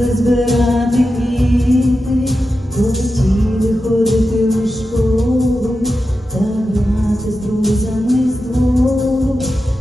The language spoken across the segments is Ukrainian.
любили збирати квіти, хотіли ходити у школу та грати з друзями з двору.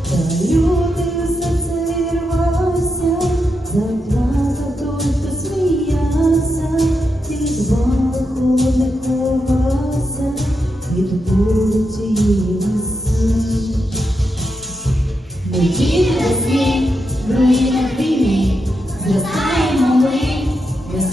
Та лютий усе це вірвався, заплакав той, хто сміявся, від вали холодних ховався, від болю цієї весни. Ми діти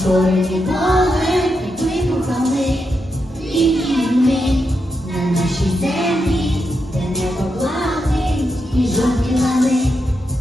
скоро ніколи, як вибухали, літні ми на нашій землі, де не поплати, і жовті лани,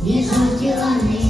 і жовті лани.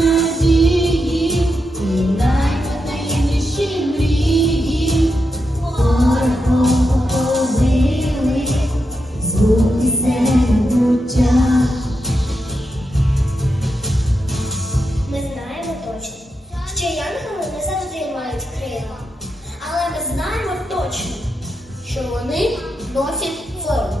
Що вони носять форму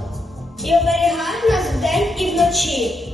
і оберігають нас вдень і вночі.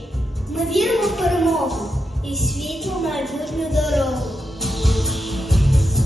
Ми віримо в перемогу і світлу майбутню дорогу.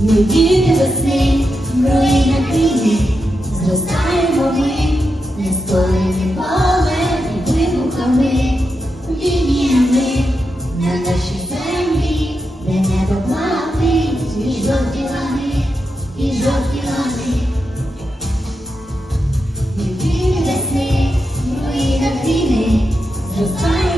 ми діти весни, мрій на тині, зростаємо ми, не скоро ніколи,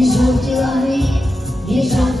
He's so divine, he's so